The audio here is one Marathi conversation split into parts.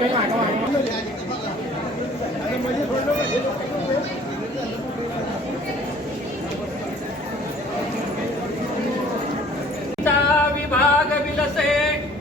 चा विभाग विलसे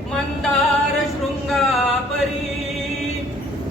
मंदार शृंगापरी।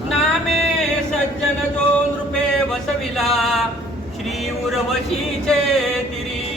नामे सज्जन तो नृपे वसविला। श्री उर्वशीचे तिरी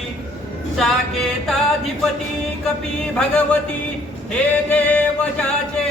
साकेताधिपती कपी भगवती। हे देवशाचे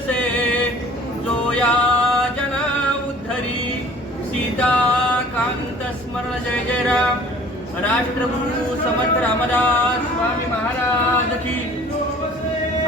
से जो या जना उद्धरी। सीता कांत स्मरण जय जय राम। राष्ट्रगुरु समर्थ रामदास स्वामी महाराज की।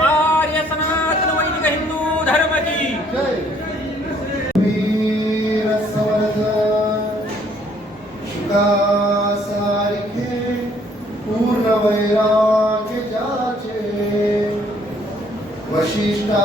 आर्य सनातन वैदिक हिंदू धर्म की। वीर समर्थ। सारिखे पूर्ण वैराग्य जाचे। वशिष्ठा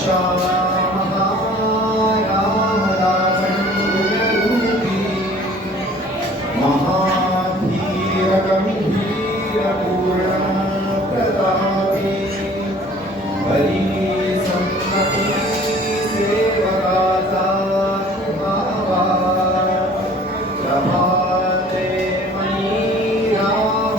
घनश्याम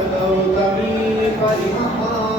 الموت من فرحها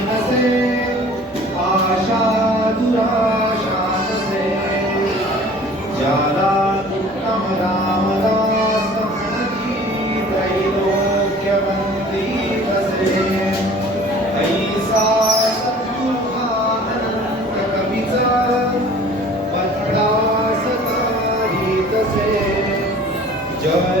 Okay.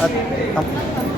At,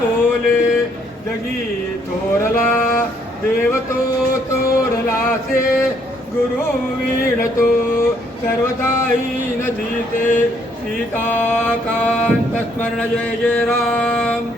बोले जगी थोरला देव तो तोरलासे गुरु विणतो सर्वदाही नदीते सीताकांत स्मरण जय जय राम।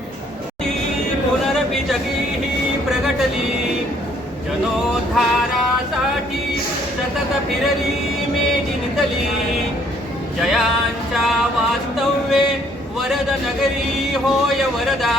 पुनरपि जगी ही प्रगटली जनोद्धारासाठी सतत फिरली मे नितली। नगरी होय वरदा.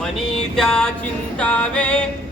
मनी त्या चिंतावे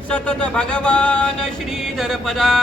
सतत भगवान श्रीधर पदा.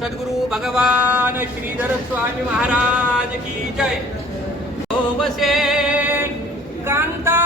सद्गुरु भगवान श्रीधर स्वामी महाराज की जय. बसे कांता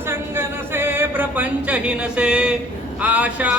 संग नसे प्रपंच ही नसे आशा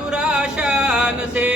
दुराशा नसे.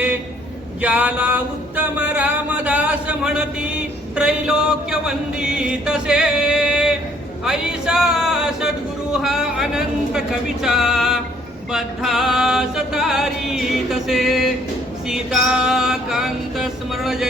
ज्याला उत्तम रामदास म्हणती त्रैलोक्य वंदी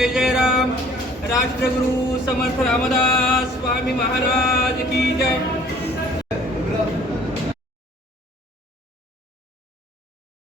जय जय राम. राष्ट्रगुरु समर्थ रामदास स्वामी महाराज की जय.